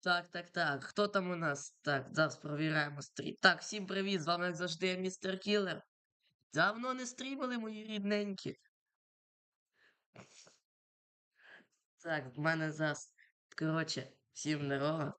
Так, так, так. Хто там у нас? Так, зараз провіряємо стрім. Так, всім привіт! З вами, як завжди, містер Кілер. Давно не стрімили, мої рідненькі. Так, в мене зараз. Коротше, всім здорово.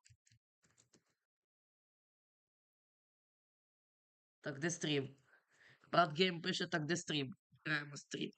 Так, де стрім? Брат Гейм пише, так, де стрім? Граємо стрім.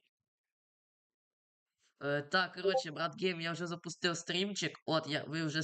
Е, так, коротше, брат Гейм, я вже запустив стрімчик. От, я, ви вже.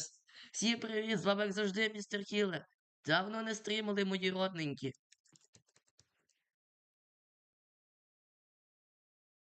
Всім привіт! З вами, як завжди, містер Хіле. Давно не стрімили, мої родненькі.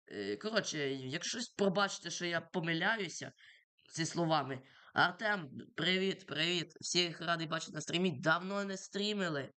Е, Коротше, якщо пробачите, що я помиляюся зі словами. Артем, привіт, привіт. Всіх радий бачити на стрімі. Давно не стрімили.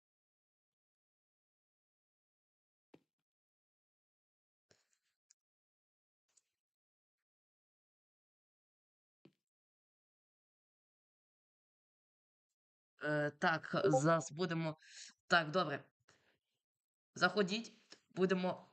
Так, зараз будемо. Так, добре. Заходіть, будемо.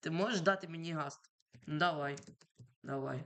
Ти можеш дати мені газ? Давай. Давай.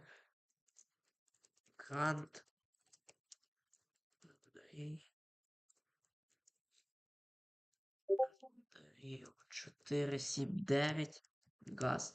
Три, чотири, сім, дев'ять. Газ.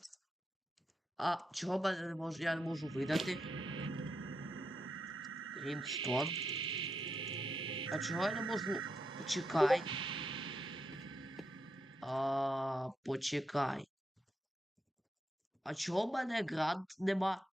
А чого я не можу, я не можу видати? Грінстон. А чого я не можу? Почекай. А, почекай. А чого в мене грант нема?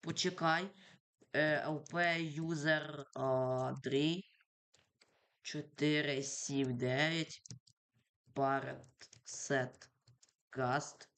Почекай. Е, user а, 3. 4, 7, 9. Parent set cast.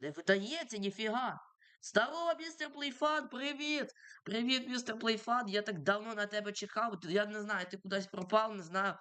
Не видається, ніфіга. Здорово, містер Плейфан, привіт! Привіт, містер Плейфан. Я так давно на тебе чекав. Я не знаю, ти кудись пропав, не знаю.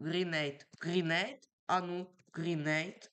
Грінейт. Грінейт? А ну, Грінейт.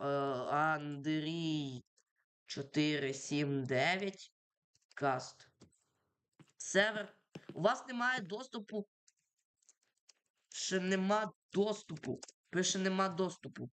Е, Андрій 479. Каст. Сервер. У вас немає доступу. Ще нема доступу. Пише нема доступу.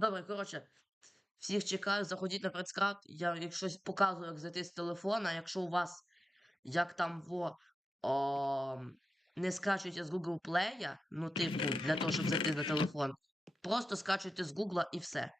Добре, коротше, всіх чекаю, заходіть на предскрафт. Я якщо показую, як зайти з телефона, якщо у вас як там во о, не скачуєте з Google Play, ну, типу, для того, щоб зайти на телефон, просто скачуйте з Google і все.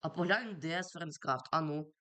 А поглянь DS Friendscraft. А ну,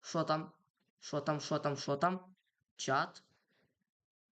що там? Що там, що там, що там? Чат?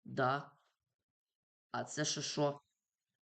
Да. А це ще що?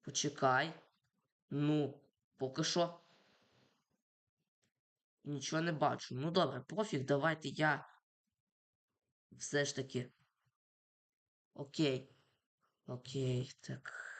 Почекай. Ну, поки що. Нічого не бачу. Ну добре, пофіг, давайте я. Все ж таки. Окей. Окей, так.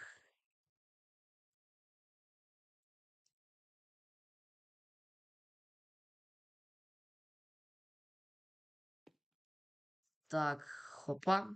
Так, хопа.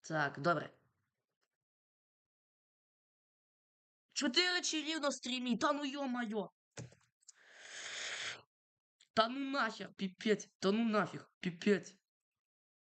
Так, добре. Чотири чилів на стрімі, та ну йо-майо. Та ну нахер, піпець, та ну нафіг, піпець.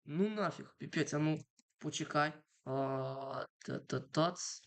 Ну нафіг, піпець, а ну, почекай. Та-та-тац.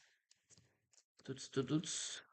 Туц-ту-туц.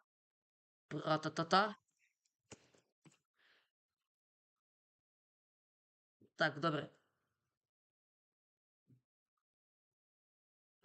Пра-та-та-та. Так, добре.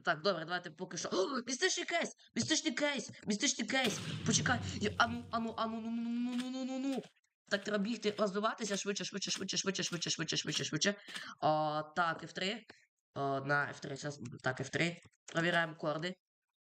Так, добре, давайте поки що. О, містичний кейс! Містичний кейс! Містичний кейс! Почекай! Ану, ану, ану, ну, ну, ну, ну, ну, ну, ну. Так, треба бігти, розвиватися швидше, швидше, швидше, швидше, швидше, швидше, швидше, швидше. А, так, F3. А, на F3, зараз, так, F3. Провіряємо корди.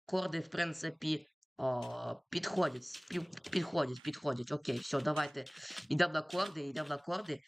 Корди, в принципі, а, підходять, підходять, підходять. Окей, все, давайте. Йдемо на корди, йдемо на корди.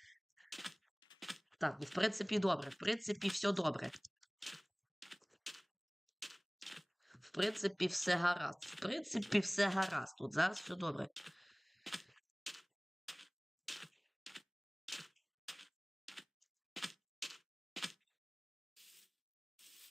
Так, ну, в принципі, добре, в принципі, все добре. В принципі, все гаразд. В принципі, все гаразд. Тут зараз все добре.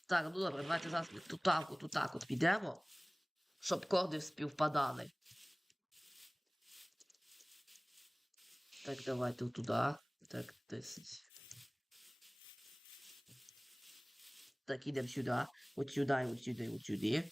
Так, ну добре, давайте зараз тут так от, тут так от підемо, щоб корди співпадали. Так, давайте туди. Так, 10. Так, ідемо сюди. От сюди, от сюди, от сюди.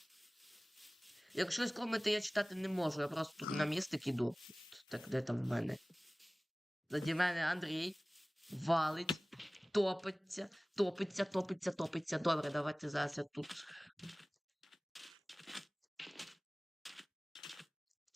Якщо з коменти я читати не можу, я просто тут на містик іду. Так, де там в мене? Заді мене Андрій валить, топиться, топиться, топиться, топиться. Добре, давайте зараз я тут.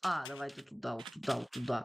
А, давайте туди, от туди, туди.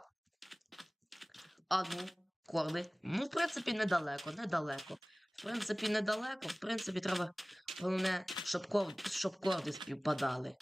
А ну, корди. Ну, в принципі, недалеко, недалеко. В принципі, недалеко. В принципі, треба головне, щоб, кор... щоб корди співпадали.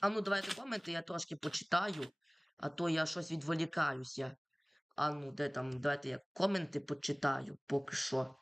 А ну, давайте коменти, я трошки почитаю, а то я щось відволікаюся. А ну, де там, давайте я коменти почитаю поки що.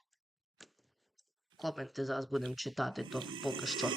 Коменти зараз будемо читати, то поки що.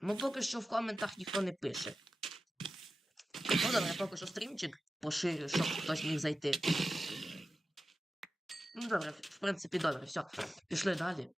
Ну, поки що в коментах ніхто не пише. Ну, добре, поки що стрімчик поширю, щоб хтось міг зайти. Ну, добре, в принципі, добре, все. Пішли далі.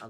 А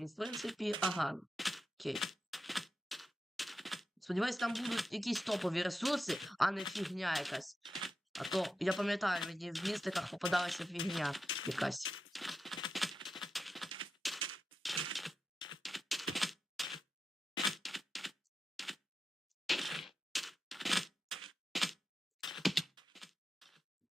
ну, в принципі, ага. Окей. Сподіваюсь, там будуть якісь топові ресурси, а не фігня якась. А то, я пам'ятаю, мені в містиках попадалася фігня якась.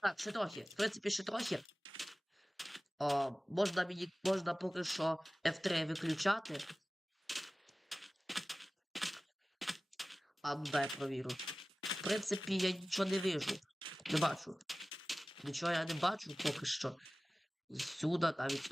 Так, ще трохи. В принципі, ще трохи. О, можна мені, можна поки що F3 виключати. А ну дай провірю. В принципі, я нічого не вижу. Не бачу. Нічого я не бачу поки що. Сюди навіть.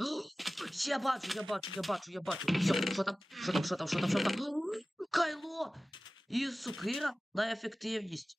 Я бачу, я бачу, я бачу, я бачу. Все, що там? Що там, що там, що там, що там? Кайло! І сукира на ефективність.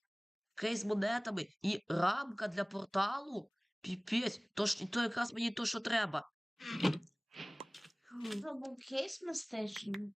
Кейс монетами і рамка для порталу. Піпець, то, ж, то якраз мені то, що треба. Був кейс мистичний.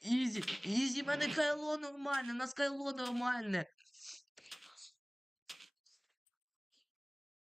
Ізі, ізі, в мене кайло нормальне, у нас кайло нормальне.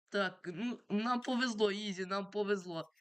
Так, ну, нам повезло, Ізі, нам повезло.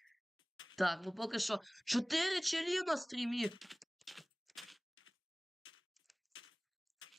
Так, ну поки що. Чотири челі на стрімі.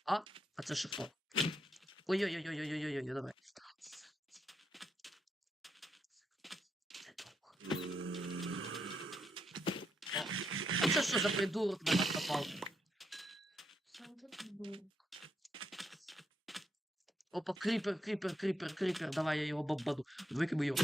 А? А це що хто? Ой-ой-ой-ой-ой-ой-ой, давай. А це що за придурок на нас напав? Опа, кріпер, кріпер, кріпер, кріпер. Давай я його бомбану. Викину його.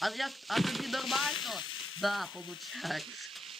А як? А тобі нормально? Да, получай.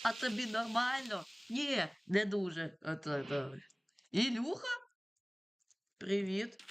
А тобі нормально? Ні, не дуже. Ото, добре. Ілюха? Привіт.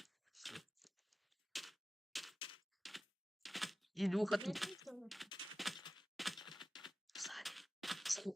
Ілюха тут. Саня.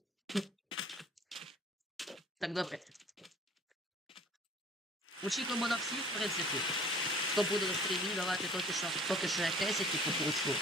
Так, добре. Очікуємо на всіх, в принципі. Хто буде на стрімі, давайте поки що, поки що я кесики покручу.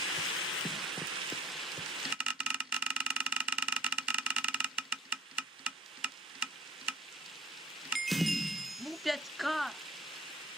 Ну, 5К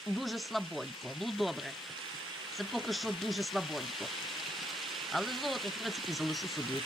дуже слабонько. Ну добре. Це поки що дуже слабонько. Але золото, в принципі, залишу собі.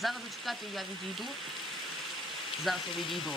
Зараз зачекайте, я відійду. Зараз я відійду.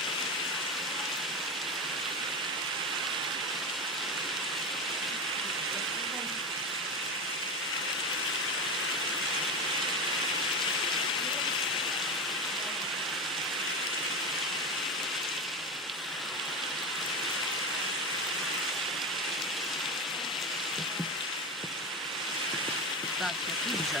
Так, який вже?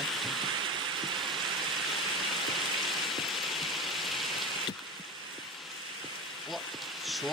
О, що?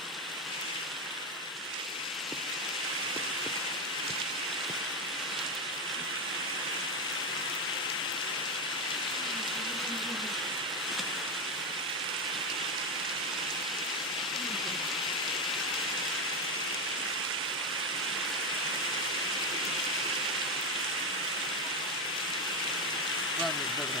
Ладно, добре.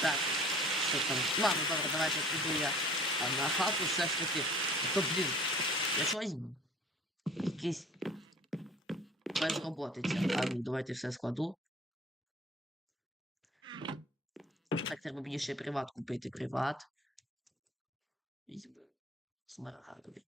Так, що там? Ладно, добре, давайте піду я а, на хату все ж таки. То, блін, я щось якийсь безроботиця. А ну, давайте все складу. Так, треба мені ще приват купити. Приват. Візьму. Смарагдовий.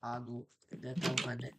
А ну, де там в мене?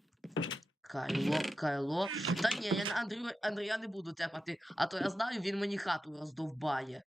Кайло, Кайло. Та ні, я на Андрію, Андрія не буду тепати, а то я знаю, він мені хату роздовбає.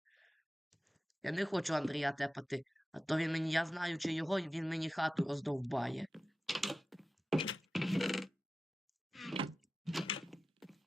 Я не хочу Андрія тепати, а то він мені, я знаю, чи його він мені хату роздовбає.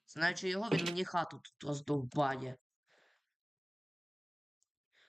Знаючи його, він мені хату тут роздовбає.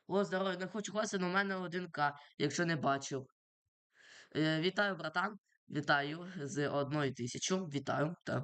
О, здорово, не хочу класти, але у мене 1К, якщо не бачив. Е, вітаю, братан. Вітаю з одною тисячу. Вітаю. Так.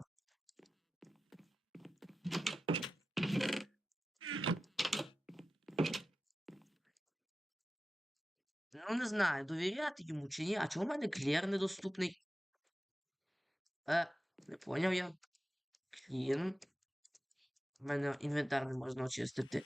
Ну, не знаю, довіряти йому чи ні. А чому в мене клєр недоступний? Е, не поняв я. Клін. У мене інвентар не можна очистити.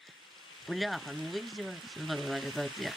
Бляха, ну ви здіваєтеся? Ну, давайте, давайте я.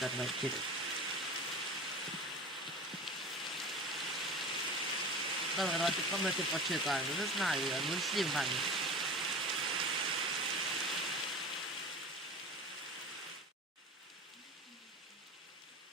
Так, давайте, Добре, давайте коменти почитаємо. Не знаю, я нуль слів мене.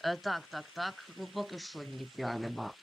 Е, так, так, так. Ну поки що ніфіга нема.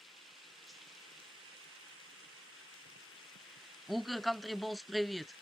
Укр Balls, привіт.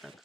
Так.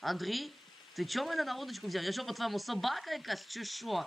Андрій? Ти чого мене на удочку взяв? Я що, по-твоєму, собака якась чи що?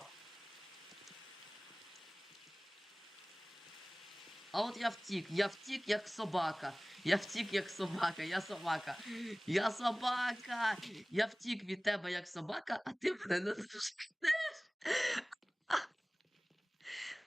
А от я втік, я втік як собака. Я втік як собака, я собака. Я собака. Я втік від тебе як собака, а ти мене не дождеш.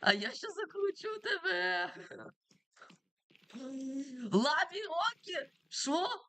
А я ще закручу тебе. Лапі роки? Що?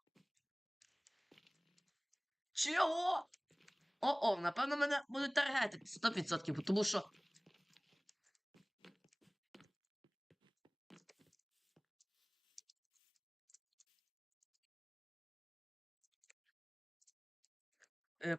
Чого? О-о, напевно, мене будуть таргетити 100%, тому що.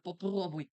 Попробуй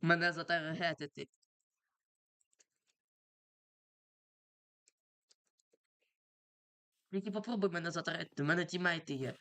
мене затаргетити. Тільки попробуй мене затаргетити, в мене тімейти є.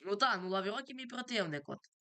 Ну так, ну Лавірокі мій противник, от.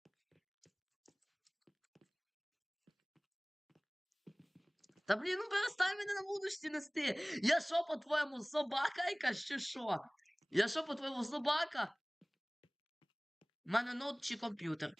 Та блін, ну перестань мене на вуличці нести. Я що, по-твоєму, собака якась чи що? Я що, по-твоєму, собака? У мене ноут чи комп'ютер?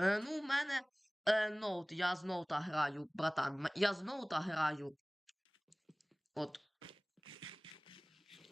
Е, ну, в мене е, ноут, я з ноута граю, братан. Я з ноута граю. От.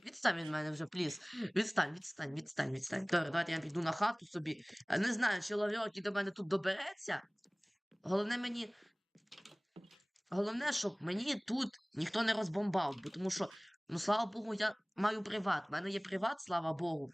Відстань від мене вже, пліз. Відстань, відстань, відстань, відстань. Добре, давайте я піду на хату собі. Е, Не знаю, чи лавіокі до мене тут добереться. Головне мені. Головне, щоб мені тут ніхто не розбомбав, бо тому що, ну слава Богу, я маю приват. У мене є приват, слава Богу.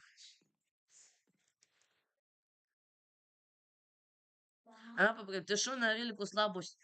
А ти що на рельку слабость?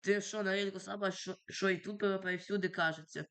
Ти що на рельку слабость, що, що і тут ПВП і всюди кажеться.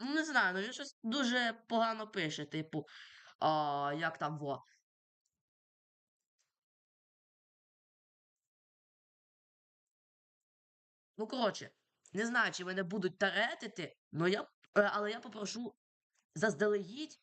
Ну, не знаю, ну він щось дуже погано пише, типу, а, як там во. Ну, коротше, не знаю, чи мене будуть таретити, но я, е, але я попрошу заздалегідь.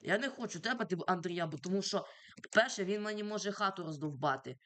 Я не хочу тепати Андрія, бо тому що, перше, він мені може хату роздовбати.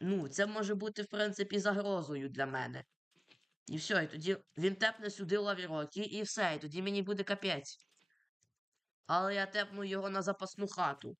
Ну, це може бути, в принципі, загрозою для мене. І все, і тоді він тепне сюди лавірокі, і все, і тоді мені буде капець. Але я тепну його на запасну хату.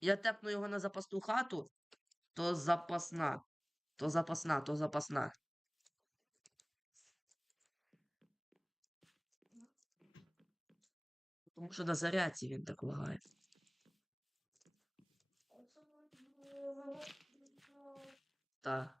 Я тепну його на запасну хату, то запасна. То запасна, то запасна. Тому що на зарядці він так лагає. Так.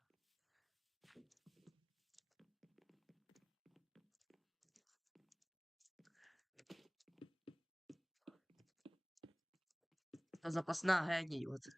Запасна геній. От.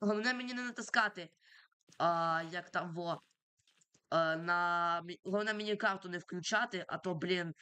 Головне мені не натискати. А, як там во. А, на... Головне мені карту не включати, а то, блін.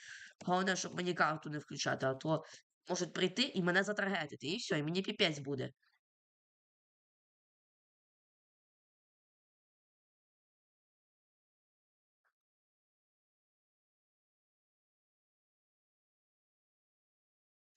Головне, щоб мені карту не включати, а то можуть прийти і мене затаргетити. І все, і мені піпець буде.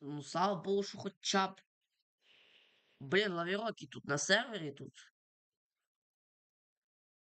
Ну, слава Богу, що хоча б. Блін, лавірокі тут на сервері тут.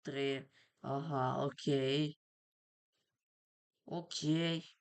Три. Ага, окей. Окей.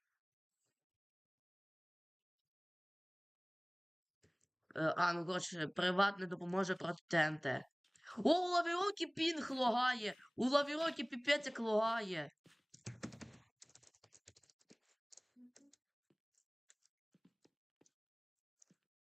Е, А, ну коротше, приват не допоможе проти ТНТ. О, у лавірокі пінг логає! У лавірокі піпець як логає.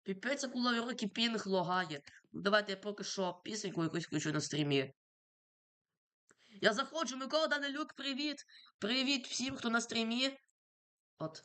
Піпець як у лавірокі пінг логає. Ну давайте я поки що пісеньку якусь включу на стрімі. Я заходжу, Микола Данилюк, привіт! Привіт всім, хто на стрімі. От.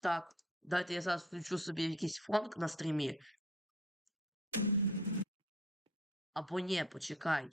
Так, дайте я зараз включу собі якийсь фонк на стрімі. Або ні, почекай.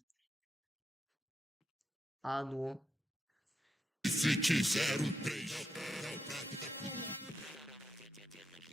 А ну.